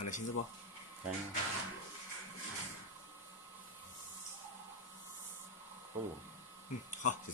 看得清楚不？看呀。哦。嗯，好，谢谢。